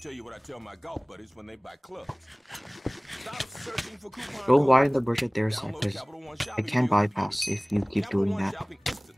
tell you what I tell my golf buddies when they buy clubs. Stop searching for Go codes. wire the budget there, sir, Download because I can't bypass if you keep Capital doing that.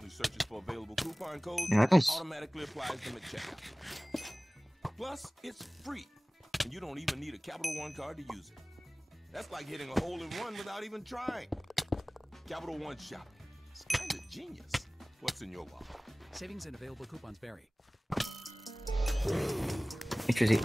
Searches for available coupon codes Yeah, that automatically applies them at checkout. Plus, it's free, and you don't even need a Capital One card to use it. That's like hitting a hole in one without even trying. Capital One Shopping. It's kind of genius. What's in your wallet? Savings and available coupons vary. Interesting.